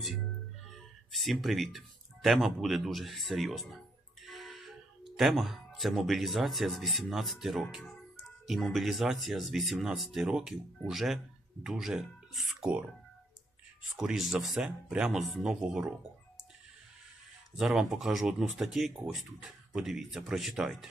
Друзі, всім привіт! Тема буде дуже серйозна. Тема це мобілізація з 18 років. І мобілізація з 18 років уже дуже скоро. Скоріш за все, прямо з Нового року. Зараз вам покажу одну статтєйку ось тут. Подивіться, прочитайте.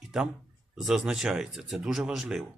І там зазначається, це дуже важливо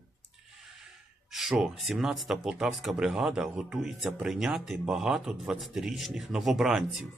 що 17-та Полтавська бригада готується прийняти багато 20-річних новобранців.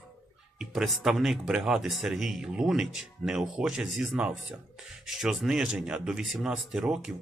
І представник бригади Сергій Лунич неохоче зізнався, що зниження до 18 років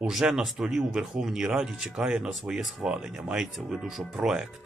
уже на столі у Верховній Раді чекає на своє схвалення. Мається в виду, що проект.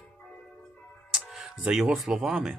За його словами,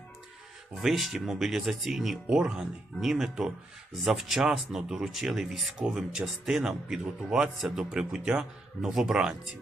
вищі мобілізаційні органи німито завчасно доручили військовим частинам підготуватися до прибуття новобранців.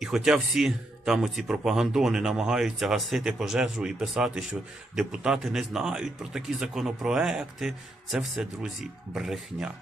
І хоча всі там оці пропагандони намагаються гасити пожежу і писати, що депутати не знають про такі законопроекти, це все, друзі, брехня.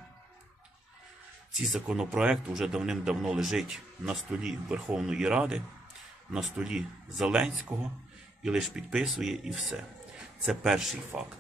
Ці законопроекти вже давним-давно лежить на столі Верховної Ради, на столі Зеленського і лише підписує і все. Це перший факт.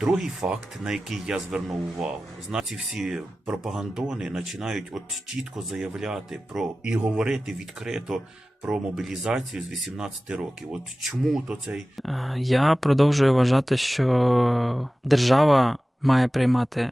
Другий факт, на який я звернув увагу, ці всі пропагандони починають от чітко заявляти про і говорити відкрито про мобілізацію з 18 років. От чому то цей Е, Я продовжую вважати, що держава має приймати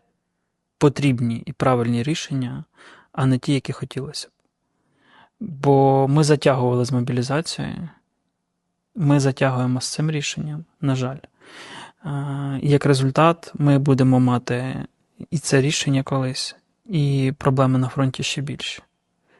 потрібні і правильні рішення, а не ті, які хотілося б. Бо ми затягували з мобілізацією, ми затягуємо з цим рішенням, на жаль. Як результат, ми будемо мати і це рішення колись, і проблеми на фронті ще більші,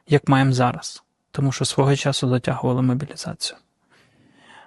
як маємо зараз. Тому що свого часу затягували мобілізацію.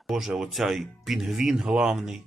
Боже, оцей пінгвін главний,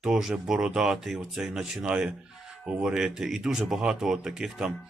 теж бородатий, оцей починає говорити. І дуже багато от таких там,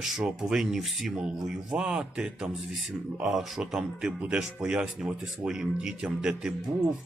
що повинні всі, мов, воювати, там з вісім... а що там ти будеш пояснювати своїм дітям, де ти був,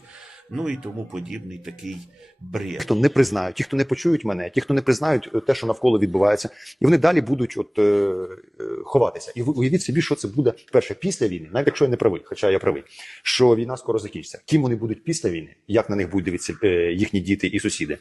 ну і тому подібний такий бред. хто не признають, ті, хто не почують мене, ті, хто не признають е, те, що навколо відбувається, і вони далі будуть от е, е, ховатися. І уявіть собі, що це буде перше після війни, навіть якщо я не правий, хоча я правий, що війна скоро закінчиться. Ким вони будуть після війни, як на них будуть дивитися е, їхні діти і сусіди.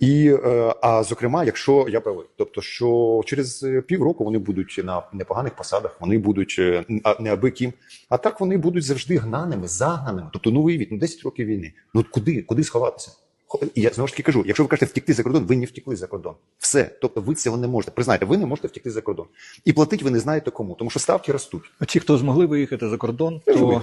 І е, а зокрема, якщо я правий, тобто що через півроку вони будуть на непоганих посадах, вони будуть е, а- не аби ким, а так вони будуть завжди гнаними, загнаними. Тобто, ну уявіть, ну 10 років війни. Ну куди, куди сховатися? Хо- я знову ж таки кажу: якщо ви кажете втікти за кордон, ви не втекли за кордон. Все, тобто ви цього не можете. Признайте, ви не можете втекти за кордон. І платить ви не знаєте кому, тому що ставки ростуть. А Ті, хто змогли виїхати за кордон, то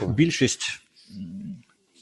більшість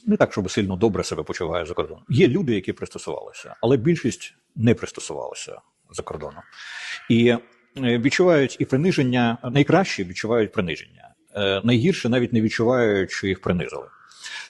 не так, щоб сильно добре себе почуває за кордоном. Є люди, які пристосувалися, але більшість не пристосувалася за кордоном. І е, відчувають і приниження, найкраще відчувають приниження. Е, Найгірше навіть не відчувають, що їх принизили.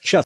Час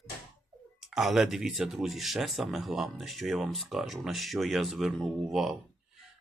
Але дивіться, друзі, ще саме головне, що я вам скажу, на що я звернув увагу.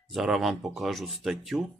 Зараз вам покажу статтю.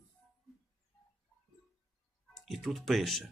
І тут пише,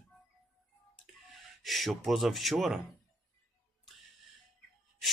що позавчора,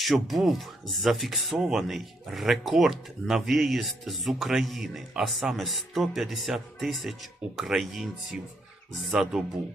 що був зафіксований рекорд на виїзд з України, а саме 150 тисяч українців за добу.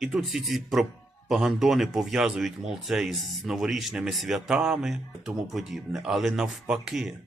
І тут всі ці пропагандони пов'язують, мов це із новорічними святами і тому подібне. Але навпаки,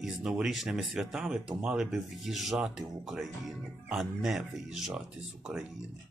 із новорічними святами то мали би в'їжджати в Україну, а не виїжджати з України.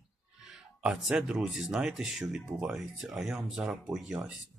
А це, друзі, знаєте, що відбувається? А я вам зараз поясню.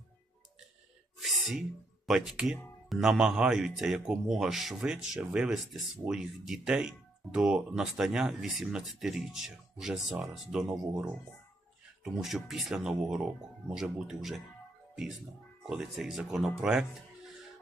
Всі батьки намагаються якомога швидше вивести своїх дітей до настання 18-річчя уже зараз, до Нового року. Тому що після Нового року може бути вже пізно, коли цей законопроект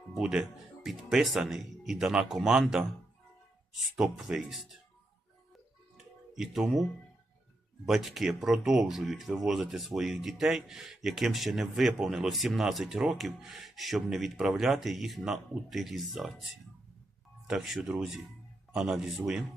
буде підписаний і дана команда стоп виїзд. І тому батьки продовжують вивозити своїх дітей, яким ще не виповнило 17 років, щоб не відправляти їх на утилізацію. Так що, друзі, аналізуємо,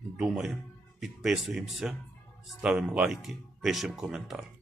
думаємо, підписуємося, ставимо лайки, пишемо коментар.